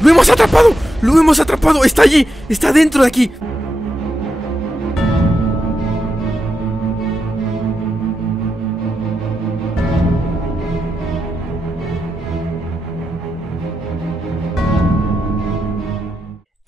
¡Lo hemos atrapado! ¡Lo hemos atrapado! ¡Está allí! ¡Está dentro de aquí!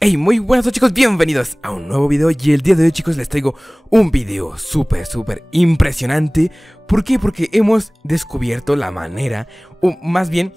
Hey, muy buenas noches chicos, bienvenidos a un nuevo video y el día de hoy chicos les traigo un video súper súper impresionante ¿Por qué? Porque hemos descubierto la manera, o más bien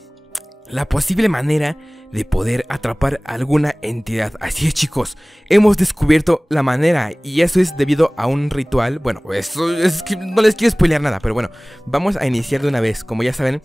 la posible manera de poder atrapar alguna entidad. Así es chicos, hemos descubierto la manera y eso es debido a un ritual. Bueno, eso es que no les quiero spoilear nada, pero bueno, vamos a iniciar de una vez. Como ya saben,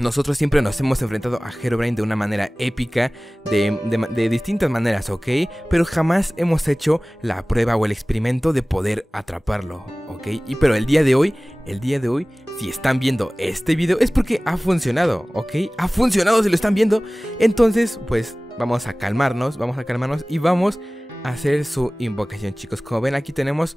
nosotros siempre nos hemos enfrentado a Herobrine de una manera épica, de, distintas maneras, ¿ok? Pero jamás hemos hecho la prueba o el experimento de poder atraparlo, ¿ok? Y pero el día de hoy, el día de hoy, si están viendo este video es porque ha funcionado, ¿ok? Ha funcionado si lo están viendo. Entonces, pues vamos a calmarnos, vamos a calmarnos y vamos a hacer su invocación, chicos. Como ven, aquí tenemos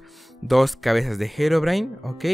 dos cabezas de Herobrine, ¿ok?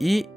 Y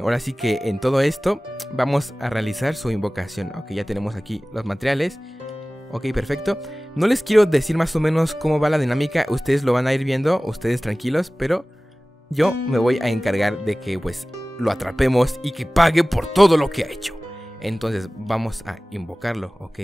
ahora sí que en todo esto vamos a realizar su invocación. Ok, ya tenemos aquí los materiales. Ok, perfecto. No les quiero decir más o menos cómo va la dinámica. Ustedes lo van a ir viendo, ustedes tranquilos. Pero yo me voy a encargar de que pues lo atrapemos y que pague por todo lo que ha hecho. Entonces vamos a invocarlo, ok.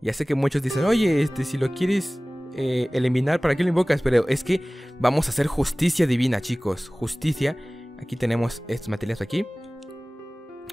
Ya sé que muchos dicen, oye, este, si lo quieres eh, eliminar, ¿para qué lo invocas? Pero es que vamos a hacer justicia divina, chicos. Justicia Aquí tenemos estos materiales aquí.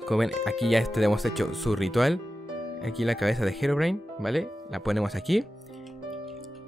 Como ven, aquí ya tenemos hecho su ritual. Aquí la cabeza de Herobrine, ¿vale? La ponemos aquí.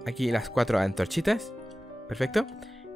Aquí las cuatro antorchitas. Perfecto.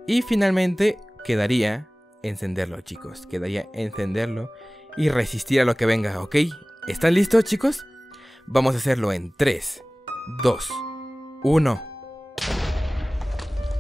Y finalmente quedaría encenderlo, chicos. Quedaría encenderlo y resistir a lo que venga, ¿ok? ¿Están listos, chicos? Vamos a hacerlo en 3, 2, 1.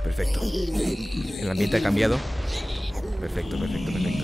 Perfecto. El ambiente ha cambiado. Perfecto, perfecto, perfecto.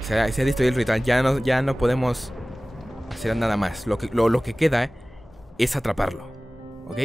Se ha, se destruido el ritual. Ya no, ya no podemos hacer nada más. Lo que, lo, que queda es atraparlo. ¿Ok?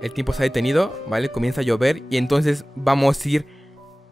El tiempo se ha detenido, ¿vale? Comienza a llover y entonces vamos a ir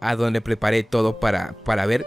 a donde preparé todo para, para ver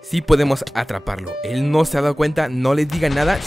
si podemos atraparlo. Él no se ha dado cuenta, no le diga nada.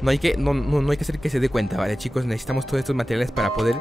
No hay que, no, no, no hay que hacer que se dé cuenta, ¿vale? Chicos, necesitamos todos estos materiales para poder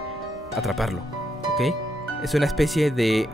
atraparlo. ¿Ok? Es una especie de...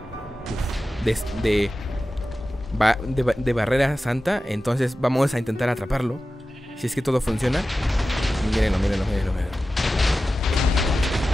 De, de, barrera santa. Entonces vamos a intentar atraparlo. Si es que todo funciona. Mírenlo, mírenlo, mírenlo, mírenlo.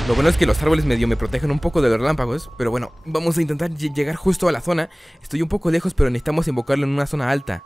Lo bueno es que los árboles medio me protegen un poco de los relámpagos. Pero bueno, vamos a intentar llegar justo a la zona. Estoy un poco lejos, pero necesitamos invocarlo en una zona alta.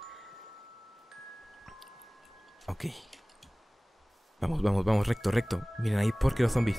Ok. Vamos, vamos, vamos, recto, recto. Miren ahí, porque los zombies.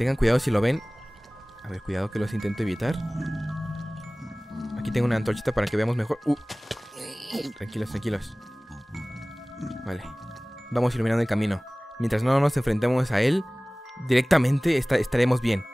Tengan cuidado si lo ven. A ver, cuidado que los intento evitar. Aquí tengo una antorchita para que veamos mejor. Uh. Tranquilos, tranquilos. Vale. Vamos iluminando el camino. Mientras no nos enfrentemos a él, directamente estaremos bien.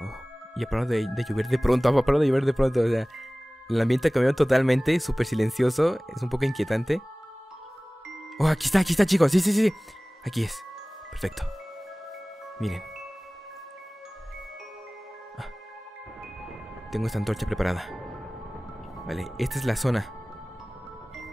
Oh, y ha parado de, llover de pronto, ha parado de llover de pronto. O sea, el ambiente ha cambiado totalmente, súper silencioso. Es un poco inquietante. Oh, aquí está, aquí está, chicos. Sí, sí, sí. Aquí es. Perfecto. Miren. Ah. Tengo esta antorcha preparada. Vale, esta es la zona.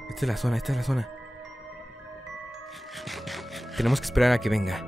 Esta es la zona, esta es la zona. Tenemos que esperar a que venga.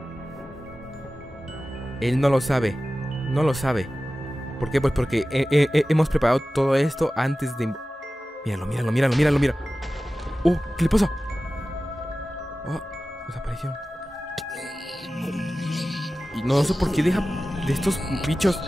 Él no lo sabe. No lo sabe. ¿Por qué? Pues porque hemos preparado todo esto antes de... Míralo, míralo, míralo, míralo, míralo. ¡Oh! ¿Qué le pasó? ¡Oh! Desapareció. No sé por qué deja de estos bichos.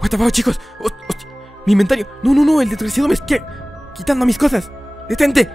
What the fuck, chicos. mi inventario. No, no, no. El desgraciado me está quitando mis cosas. Detente.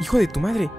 Hijo de tu madre.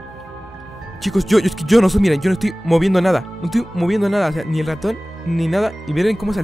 Chicos, yo, que yo no soy, miren, yo no estoy moviendo nada. No estoy moviendo nada, o sea, ni el ratón, ni nada. Y miren cómo se.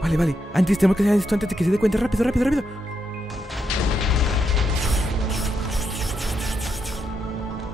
Vale, vale. Antes tenemos que hacer esto antes de que se dé cuenta. Rápido, rápido, rápido.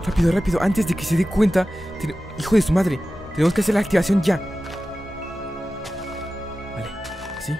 Rápido, rápido, antes de que se dé cuenta. Hijo de su madre, tenemos que hacer la activación ya. Vale, ¿sí?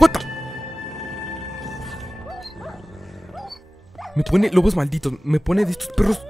¡What Me pone lobos malditos, me pone de estos perros.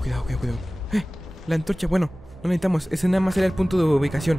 cuidado, cuidado, cuidado. Eh, la antorcha, bueno, no necesitamos. Ese nada más era el punto de ubicación.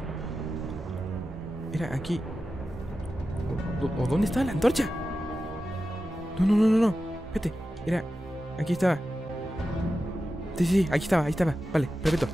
Era aquí. ¿O, dónde está la antorcha? No, no, no, no, no. Vete. Era. Aquí estaba. Sí, sí, sí, aquí estaba, ahí estaba. Vale, perfecto.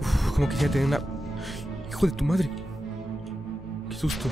Uf, como quisiera tener una. Hijo de tu madre. Qué susto.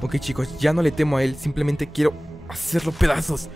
Ok, chicos, ya no le temo a él. Simplemente quiero hacerlo pedazos.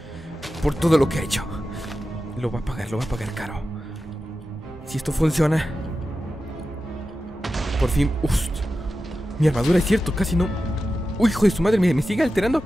Por todo lo que ha hecho. Lo va a pagar, lo va a pagar caro. Si esto funciona. Por fin. Uf, mi armadura es cierto, casi no. Uy, hijo de su madre, me, me sigue alterando.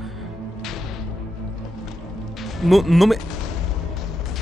No, no me.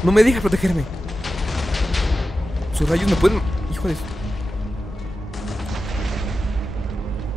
No me deja protegerme. Sus rayos me pueden. Hijo de.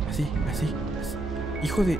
Así, así. Hijo de.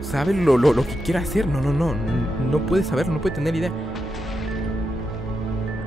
¿Sabe lo, lo, lo que quiere hacer? No, no, no. No puede saberlo, no puede tener idea.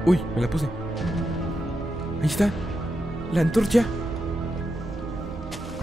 Uy, me la puse. Ahí está. La antorcha.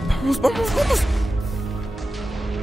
Vamos, vamos, vamos.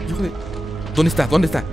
Hijo de. ¿Dónde está? ¿Dónde está?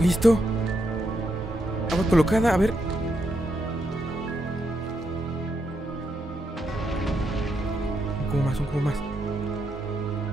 Listo. Agua colocada, a ver. Un cubo más, un cubo más.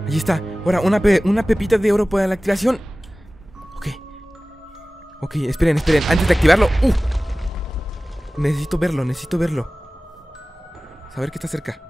Allí está. Ahora, una, una pepita de oro para la activación. Ok. Ok, esperen, esperen. Antes de activarlo. ¡Uh! Necesito verlo, necesito verlo. Saber que está cerca.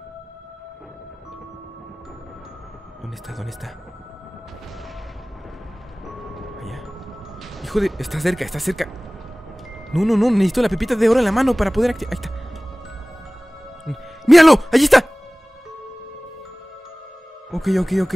¿Dónde está? ¿Dónde está? Allá. Hijo de... Está cerca, está cerca. No, no, no. Necesito la pepita de oro en la mano para poder activar. Ahí está. ¡Míralo! ¡Allí está! Ok, ok, ok.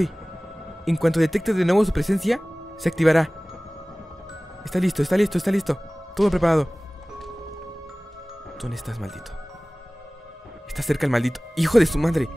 En cuanto detecte de nuevo su presencia, se activará. Está listo, está listo, está listo. Todo preparado. ¿Dónde estás, maldito? Está cerca el maldito. ¡Hijo de su madre!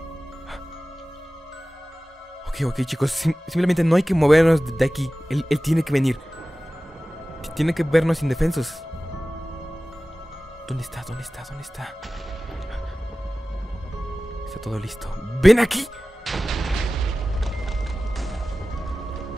Ok, ok, chicos. sim- simplemente no hay que movernos de aquí. Él, él tiene que venir. Tiene que vernos indefensos. ¿Dónde está? ¿Dónde está? ¿Dónde está? Está todo listo. ¡Ven aquí!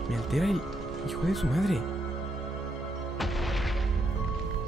Me altera el hijo de su madre.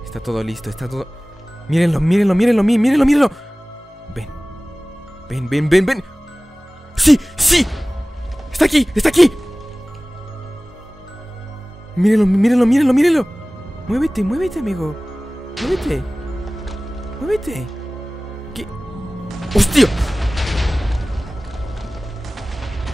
Está todo listo, está todo. Mírenlo, mírenlo, mírenlo, mí- mírenlo, mírenlo. Ven. Ven, ven, ven, ven. ¡Sí! ¡Sí! ¡Está aquí! ¡Está aquí! Mírenlo, mírenlo, mírenlo, mírenlo. Muévete, muévete, amigo. Muévete. Muévete. ¿Qué? ¡Hostia!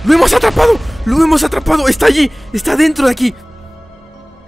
¡Lo hemos atrapado! ¡Lo hemos atrapado! ¡Está allí! ¡Está dentro de aquí!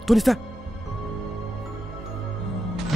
¿Dónde está?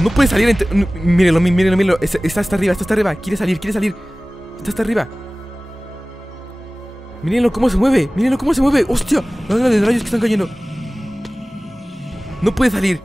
No puede salir entre... no, Mírenlo, mí- mírenlo, mírenlo Está, hasta arriba, está hasta arriba Quiere salir, quiere salir Está hasta arriba Mírenlo cómo se mueve Mírenlo cómo se mueve ¡Hostia! La de rayos que están cayendo No puede salir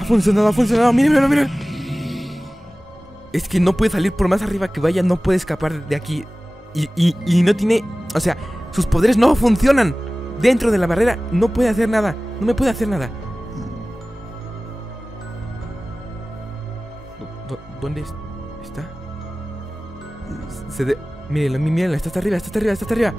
Ha funcionado, ha funcionado Mírenlo, mírenlo Es que no puede salir por más arriba que vaya No puede escapar de aquí y, y, y no tiene... O sea, sus poderes no funcionan Dentro de la barrera no puede hacer nada No me puede hacer nada ¿Dó- dó- ¿Dónde es- está? Se de... Mírenlo, mí- mírenlo, está hasta arriba, está hasta arriba, está hasta arriba.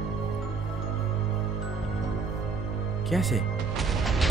¿Qué hace?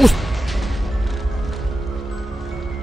¡Hostia!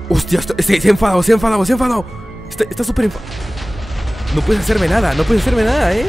¡Hostia! esto- Se, se ha enfadado, se ha enfadado, se ha enfadado. Está está súper enfadado. No puedes hacerme nada, no puedes hacerme nada, ¿eh?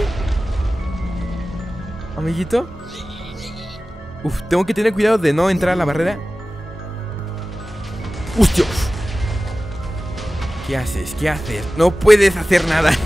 Amiguito. Uf, tengo que tener cuidado de no entrar a la barrera. ¡Hostia! ¿Qué haces? ¿Qué haces? No puedes hacer nada.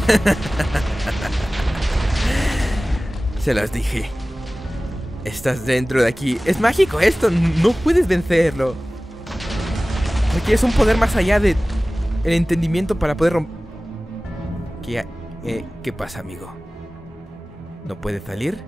Se los dije. Estás dentro de aquí. Es mágico esto. No puedes vencerlo. Requieres un poder más allá de el entendimiento para poder romper. ¿Qué, ha- eh, ¿Qué pasa, amigo? ¿No puede salir?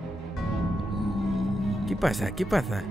¿Qué pasa? ¿Qué pasa?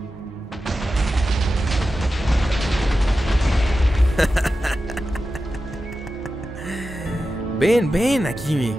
ven, ven aquí.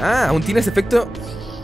Ah, aún tienes efecto.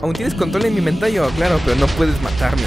Aún tienes control en mi inventario, claro, pero no puedes matarme.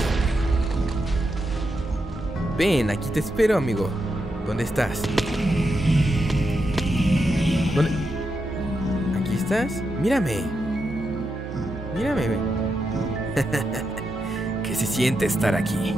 Ven, aquí te espero, amigo. ¿Dónde estás? ¿Dónde? ¿Aquí estás? Mírame. Mírame. ¿Qué se siente estar aquí?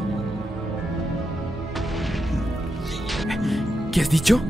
¿Qué has dicho?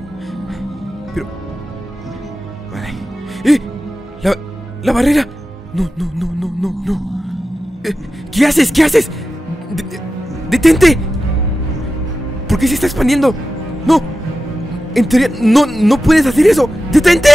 Pero... ¡Eh! La, la barrera. No, no, no, no, no, no. Eh, ¿Qué haces? ¿Qué haces? De- de- ¡Detente! ¿Por qué se está expandiendo? No. En teoría, no, no puedes hacer eso. ¡Detente!